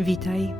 Witaj.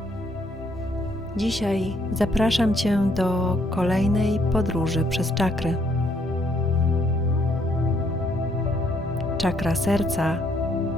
Dzisiaj zapraszam Cię do kolejnej podróży przez czakry. Czakra serca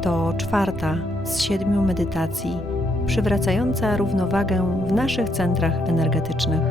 to czwarta z siedmiu medytacji przywracająca równowagę w naszych centrach energetycznych.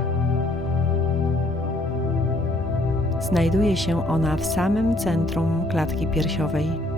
Znajduje się ona w samym centrum klatki piersiowej.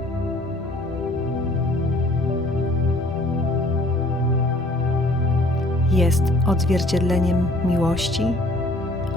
Jest odzwierciedleniem miłości,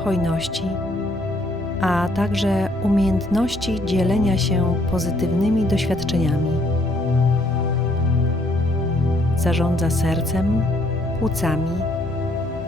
hojności, a także umiejętności dzielenia się pozytywnymi doświadczeniami. Zarządza sercem, płucami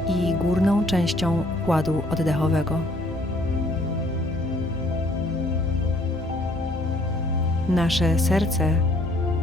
i górną częścią układu oddechowego. Nasze serce,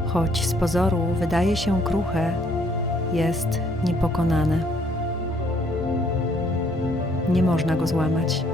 choć z pozoru wydaje się kruche, jest niepokonane. Nie można go złamać.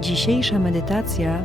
Dzisiejsza medytacja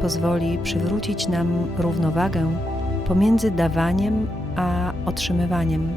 pozwoli przywrócić nam równowagę pomiędzy dawaniem a otrzymywaniem.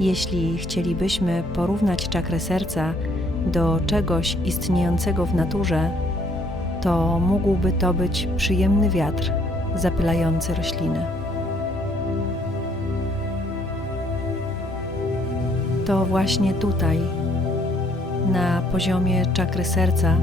Jeśli chcielibyśmy porównać czakrę serca do czegoś istniejącego w naturze, to mógłby to być przyjemny wiatr zapylający rośliny. To właśnie tutaj, na poziomie czakry serca,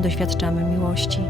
doświadczamy miłości.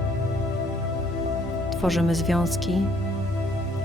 Tworzymy związki,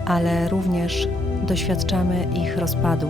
ale również doświadczamy ich rozpadu.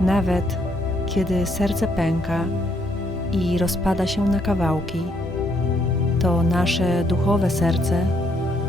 Nawet kiedy serce pęka, i rozpada się na kawałki, to nasze duchowe serce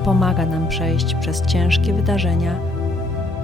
pomaga nam przejść przez ciężkie wydarzenia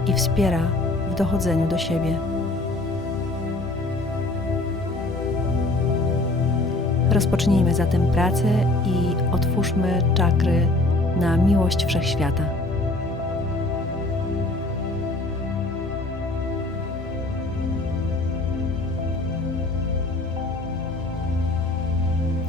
i wspiera w dochodzeniu do siebie. Rozpocznijmy zatem pracę i otwórzmy czakry na miłość wszechświata.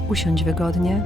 Usiądź wygodnie.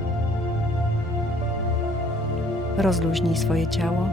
Rozluźnij swoje ciało.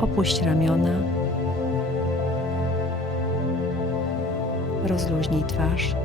Opuść ramiona. Rozluźnij twarz.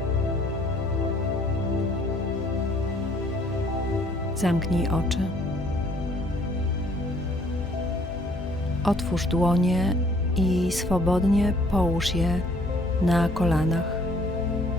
Zamknij oczy. Otwórz dłonie i swobodnie połóż je na kolanach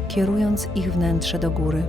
kierując ich wnętrze do góry.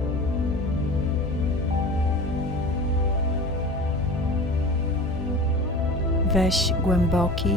Weź głęboki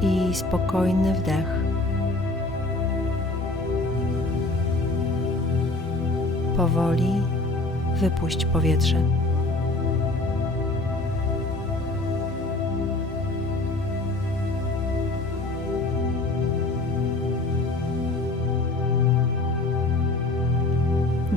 i spokojny wdech. Powoli wypuść powietrze.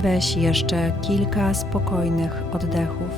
Weź jeszcze kilka spokojnych oddechów.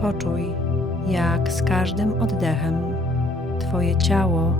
Poczuj, jak z każdym oddechem Twoje ciało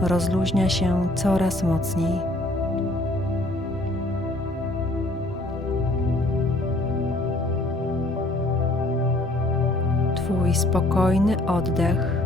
rozluźnia się coraz mocniej. Twój spokojny oddech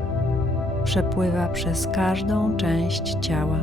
przepływa przez każdą część ciała.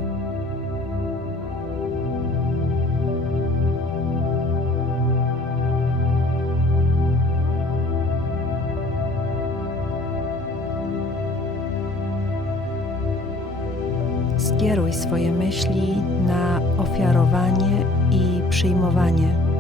Skieruj swoje myśli na ofiarowanie i przyjmowanie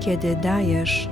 Kiedy dajesz,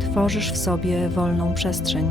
tworzysz w sobie wolną przestrzeń.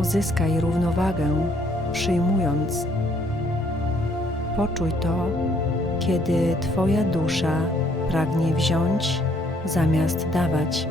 Uzyskaj równowagę, przyjmując. Poczuj to, kiedy Twoja dusza pragnie wziąć zamiast dawać.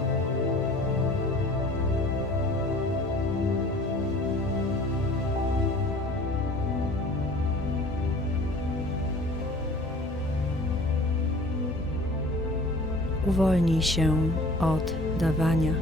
Uwolnij się od dawania.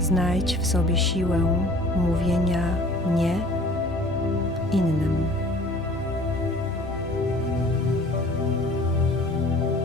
Znajdź w sobie siłę mówienia nie innym.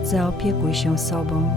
Zaopiekuj się sobą.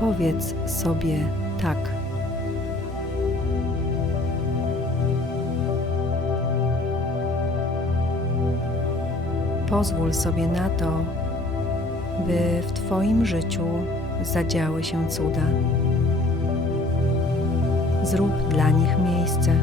Powiedz sobie tak. Pozwól sobie na to, by w Twoim życiu zadziały się cuda. Zrób dla nich miejsce.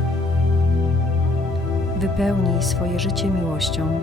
Wypełnij swoje życie miłością.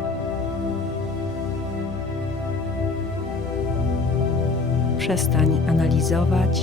Przestań analizować,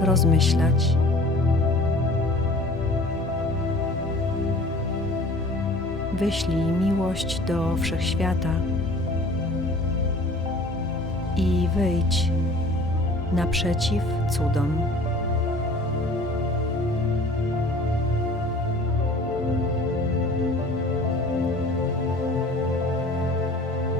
rozmyślać. Wyślij miłość do wszechświata i wyjdź naprzeciw cudom.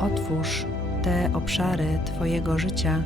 Otwórz te obszary Twojego życia,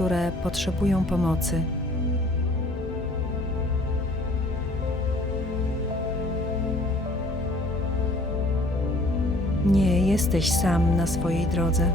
które potrzebują pomocy. Nie jesteś sam na swojej drodze.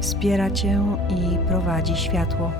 Wspiera Cię i prowadzi światło.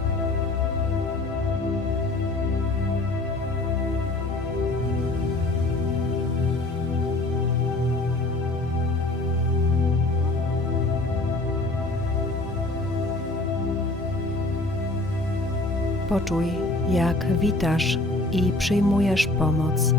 Poczuj, jak witasz i przyjmujesz pomoc.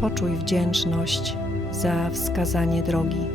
Poczuj wdzięczność za wskazanie drogi.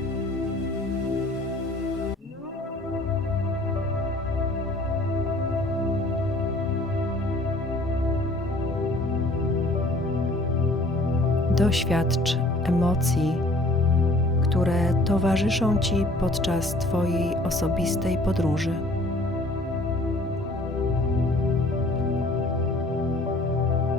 Doświadcz emocji, które towarzyszą Ci podczas Twojej osobistej podróży.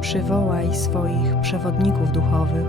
Przywołaj swoich przewodników duchowych.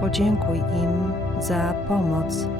Podziękuj im za pomoc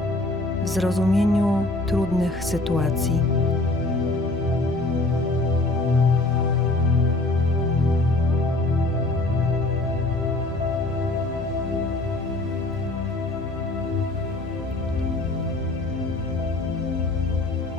w zrozumieniu trudnych sytuacji.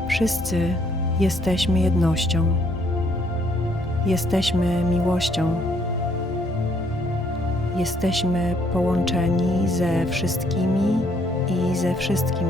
Wszyscy jesteśmy jednością. Jesteśmy miłością. Jesteśmy połączeni ze wszystkimi i ze wszystkim.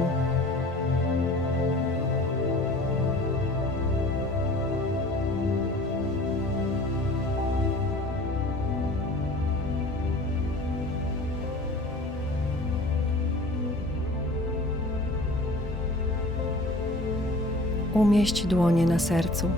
Umieść dłonie na sercu.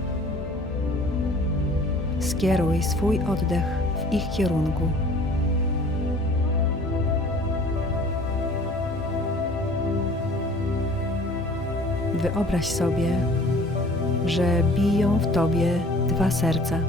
Skieruj swój oddech w ich kierunku. Wyobraź sobie, że biją w tobie dwa serca.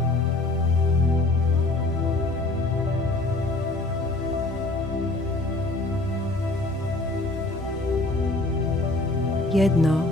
Jedno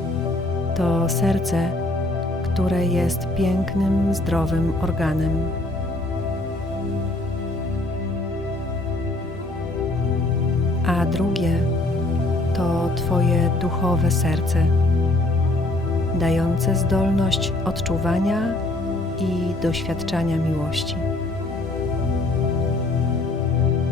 to serce, które jest pięknym, zdrowym organem. A drugie to Twoje duchowe serce, dające zdolność odczuwania i doświadczania miłości.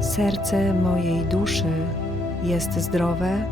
Serce mojej duszy jest zdrowe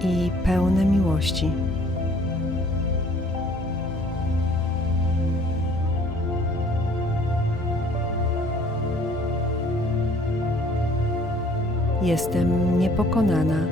i pełne miłości. Jestem niepokonana.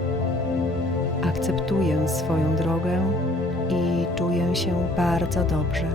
Akceptuję swoją drogę i czuję się bardzo dobrze.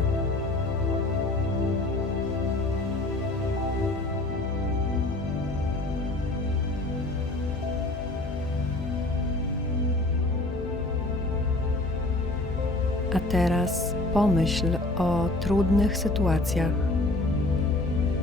A teraz pomyśl o trudnych sytuacjach,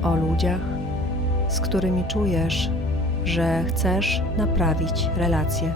o ludziach, z którymi czujesz, że chcesz naprawić relacje.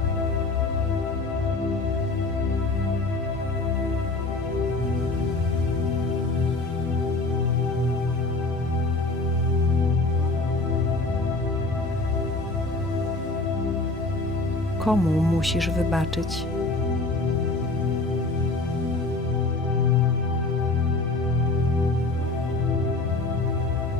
Komu musisz wybaczyć?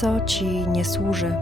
Co ci nie służy?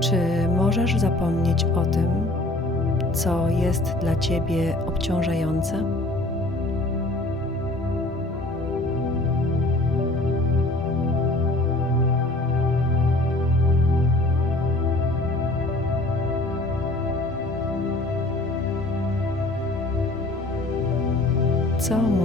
Czy możesz zapomnieć o tym, co jest dla ciebie obciążające?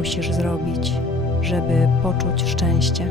Musisz zrobić, żeby poczuć szczęście?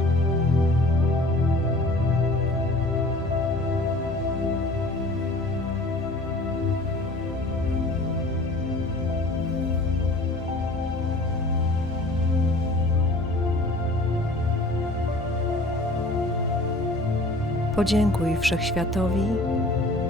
Podziękuj Wszechświatowi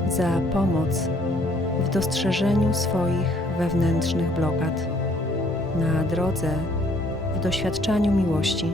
za pomoc w dostrzeżeniu swoich wewnętrznych blokad na drodze w doświadczaniu miłości.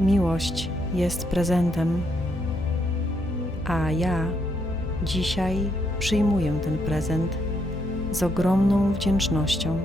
Miłość jest prezentem, a ja dzisiaj przyjmuję ten prezent z ogromną wdzięcznością.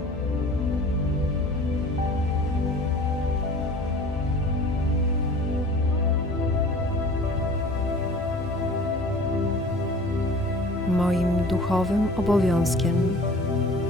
Moim duchowym obowiązkiem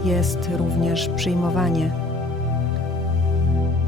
jest również przyjmowanie.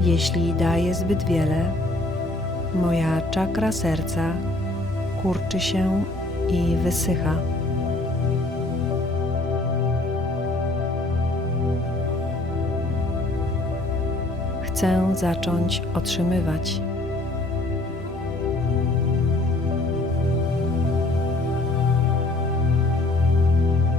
Jeśli daję zbyt wiele, moja czakra serca kurczy się i wysycha. Chcę zacząć otrzymywać.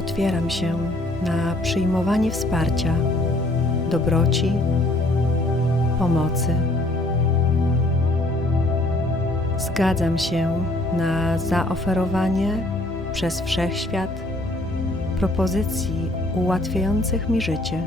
Otwieram się na przyjmowanie wsparcia, dobroci, pomocy. Zgadzam się na zaoferowanie przez wszechświat propozycji ułatwiających mi życie.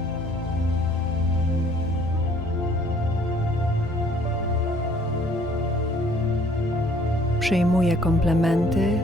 Przyjmuję komplementy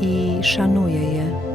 i szanuję je.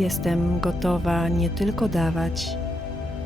Jestem gotowa nie tylko dawać,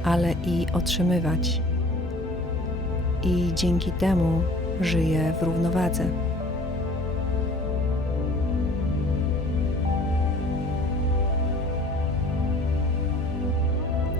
ale i otrzymywać. I dzięki temu żyję w równowadze.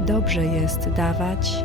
Dobrze jest dawać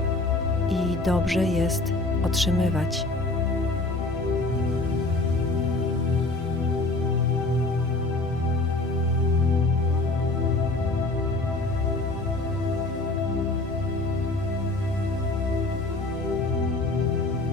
i dobrze jest otrzymywać.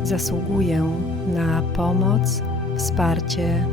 Zasługuję na pomoc, wsparcie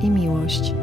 i miłość.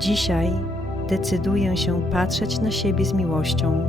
Dzisiaj decyduję się patrzeć na siebie z miłością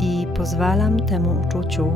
i pozwalam temu uczuciu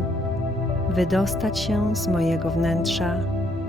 wydostać się z mojego wnętrza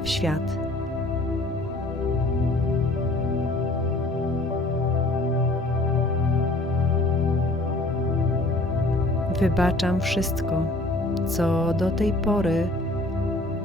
w świat. Wybaczam wszystko, co do tej pory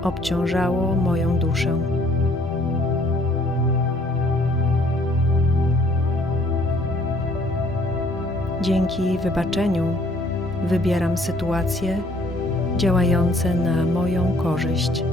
obciążało moją duszę. Dzięki wybaczeniu wybieram sytuacje działające na moją korzyść.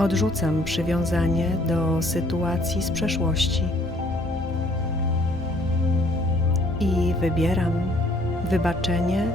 Odrzucam przywiązanie do sytuacji z przeszłości i wybieram wybaczenie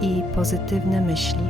i pozytywne myśli.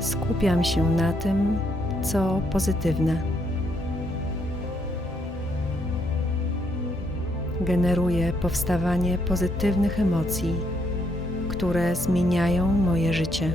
Skupiam się na tym, co pozytywne. Generuję powstawanie pozytywnych emocji, które zmieniają moje życie.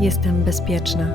Jestem bezpieczna.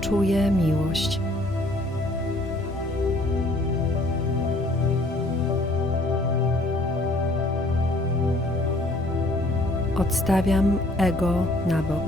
Czuję miłość. Odstawiam ego na bok.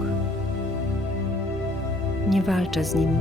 Nie walczę z nim.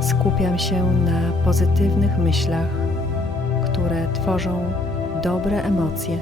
Skupiam się na pozytywnych myślach, które tworzą dobre emocje.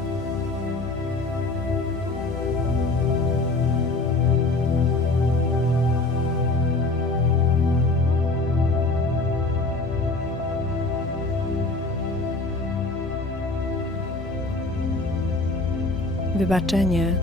Wybaczenie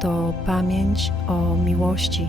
to pamięć o miłości.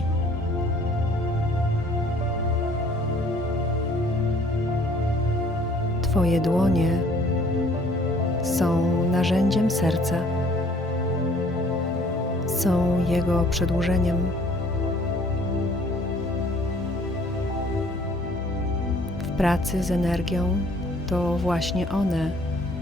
Twoje dłonie są narzędziem serca, są jego przedłużeniem. W pracy z energią to właśnie one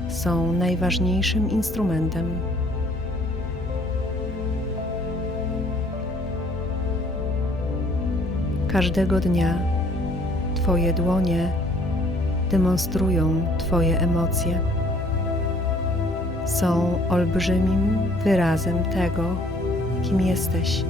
są najważniejszym instrumentem. Każdego dnia Twoje dłonie demonstrują Twoje emocje. Są olbrzymim wyrazem tego, kim jesteś.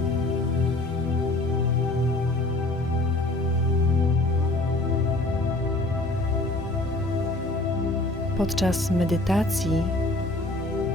Podczas medytacji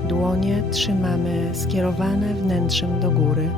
dłonie trzymamy skierowane wnętrzem do góry.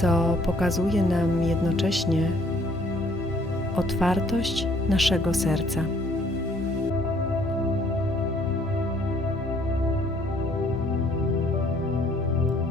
Co pokazuje nam jednocześnie otwartość naszego serca.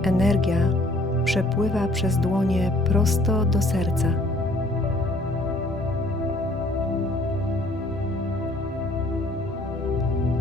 Energia przepływa przez dłonie prosto do serca.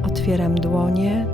Otwieram dłonie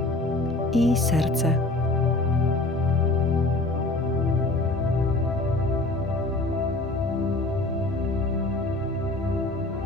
i serce.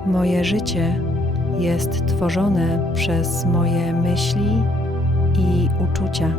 Moje życie jest tworzone przez moje myśli i uczucia.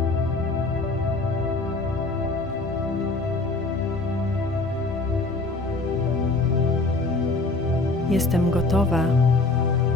Jestem gotowa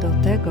do tego,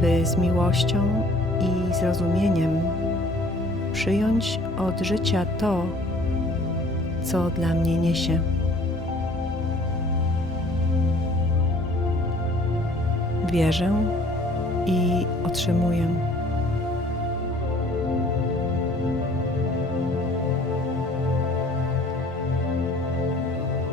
by z miłością i zrozumieniem przyjąć od życia to, co dla mnie niesie. Wierzę i otrzymuję.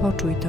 Poczuj to.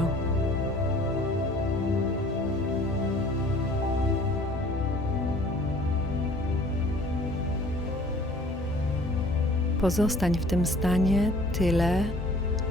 Pozostań w tym stanie tyle,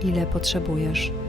ile potrzebujesz.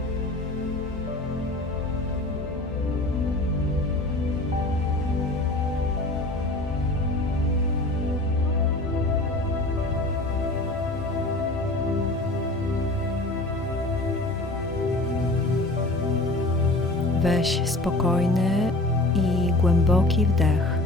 Spokojny i głęboki wdech.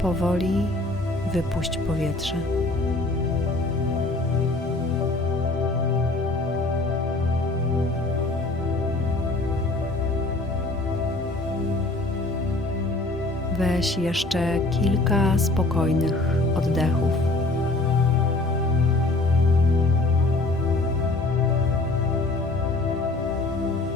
Powoli wypuść powietrze. Weź jeszcze kilka spokojnych oddechów.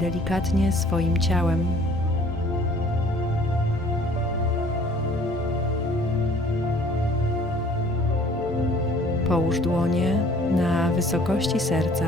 Delikatnie swoim ciałem. Połóż dłonie na wysokości serca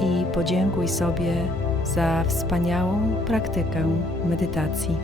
i podziękuj sobie za wspaniałą praktykę medytacji.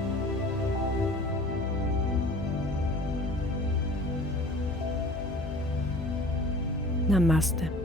Namaste.